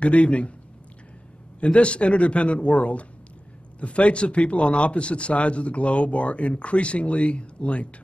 Good evening. In this interdependent world, the fates of people on opposite sides of the globe are increasingly linked.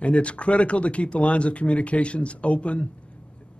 And it's critical to keep the lines of communications open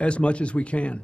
as much as we can.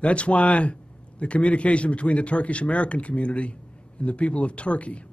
That's why the communication between the Turkish American community and the people of Turkey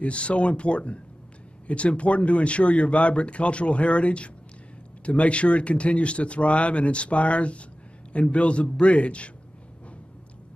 is so important. It's important to ensure your vibrant cultural heritage, to make sure it continues to thrive and inspires and builds a bridge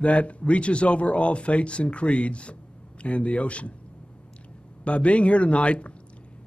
that reaches over all faiths and creeds and the ocean. By being here tonight,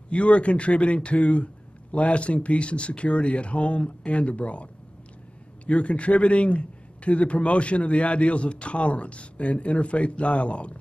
you are contributing to lasting peace and security at home and abroad. You're contributing to the promotion of the ideals of tolerance and interfaith dialogue,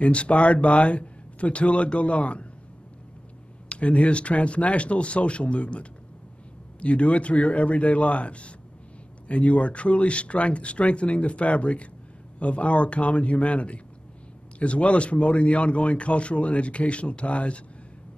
inspired by Fethullah Gulen and his transnational social movement. You do it through your everyday lives, and you are truly strength- strengthening the fabric of our common humanity, as well as promoting the ongoing cultural and educational ties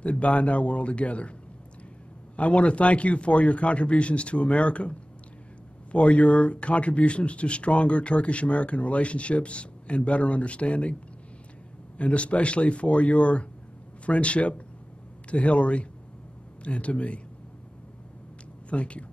that bind our world together. I want to thank you for your contributions to America, for your contributions to stronger Turkish American relationships and better understanding, and especially for your friendship to Hillary and to me. Thank you.